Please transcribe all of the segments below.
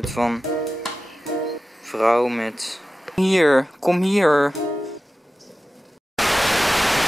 soort van vrouw met... Hier, kom hier.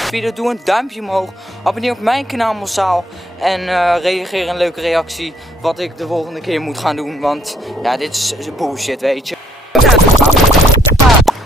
Video, doe een duimpje omhoog. Abonneer op mijn kanaal massaal. En eh, reageer een leuke reactie. Wat ik de volgende keer moet gaan doen. Want ja, dit is bullshit, weet je.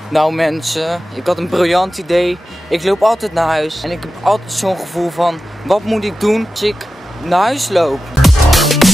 Nou mensen, ik had een briljant idee. Ik loop altijd naar huis. En ik heb altijd zo'n gevoel van, wat moet ik doen als ik naar huis loop?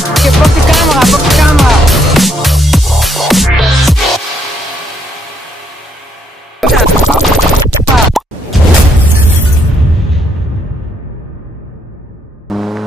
Oké, pak de camera, pak de camera.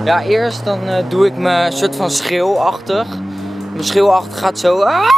Ja, eerst dan eh, doe ik me soort van schreeuwachtig. Mijn schreeuwachtig gaat zo. Ah!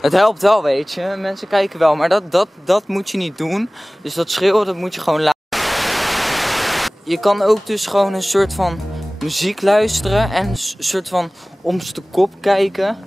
Het helpt wel, weet je. Mensen kijken wel, maar dat, dat, dat moet je niet doen. Dus dat schreeuwen, dat moet je gewoon laten. Je kan ook dus gewoon een soort van muziek luisteren en een soort van om de kop kijken.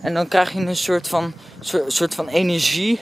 En dan krijg je een soort van, soort, soort van energie.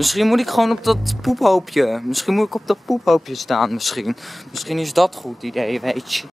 Misschien moet ik gewoon op dat poephoopje. Misschien moet ik op dat poephoopje staan. Misschien. Misschien is dat goed idee, weet je.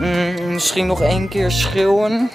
Mm, misschien nog één keer schreeuwen.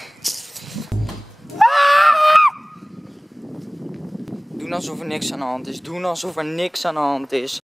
Doen alsof er niks aan de hand is. Doen alsof er niks aan de hand is.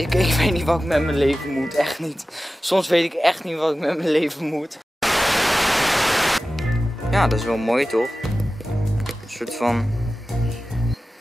Ik, weet niet wat ik met mijn leven moet. Echt niet. Soms weet ik echt niet wat ik met mijn leven moet. Ja, dat is wel mooi toch? Een soort van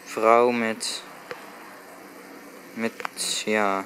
vrouw met. Met. Ja.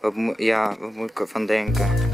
Wat ja, wat moet ik ervan denken?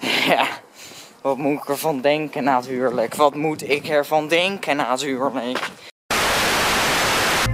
Ja, wat moet ik ervan denken natuurlijk? Wat moet ik ervan denken natuurlijk?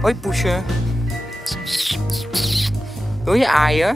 Hoi poesje. Wil je aaien?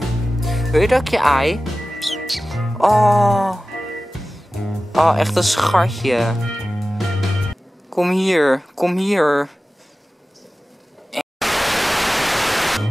Wil je dat ik je aai? Oh. Oh, echt een schatje. Kom hier, kom hier.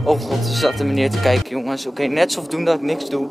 Oh god, er staat een meneer te kijken jongens. Oké, net zo doen dat ik niks doe.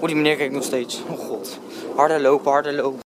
Oh, die meneer kijkt nog steeds. Oh god. Harder lopen, harder lopen.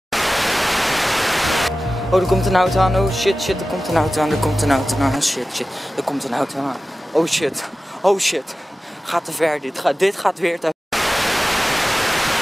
Oh, er komt een auto aan. Oh shit, shit, er komt een auto aan. Er komt een auto aan. Shit, shit. Er komt een auto aan. Oh shit. Oh shit. Gaat te ver. Dit gaat, dit gaat weer te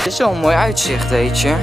Dit is een mooi uitzicht, weet je.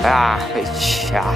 Ja, weet je, ja.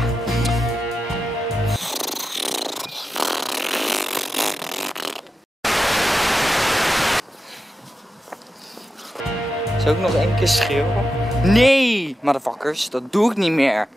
Zou ik nog één keer schreeuwen? Nee, motherfuckers, dat doe ik niet meer.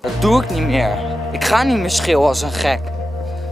Dat doe ik niet meer. Ik ga niet meer schreeuwen als een gek.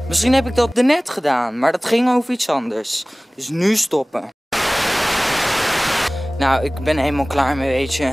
Misschien heb ik dat net gedaan, maar dat ging over iets anders. Dus nu stoppen. Nou, ik ben helemaal klaar mee, weet je.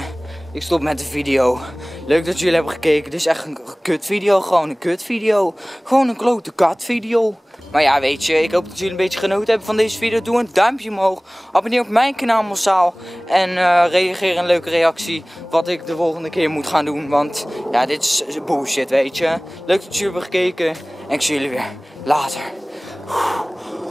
Ik stop met de video. Leuk dat jullie hebben gekeken. Dit is echt een kut video. Gewoon een kut video. Gewoon een klote kat video. Maar ja, weet je, ik hoop dat jullie een beetje genoten hebben van deze video. Doe een duimpje omhoog. Abonneer op mijn kanaal massaal. En uh, reageer een leuke reactie. Wat ik de volgende keer moet gaan doen. Want ja, dit is bullshit, weet je. Leuk dat jullie hebben gekeken. En ik zie jullie weer later.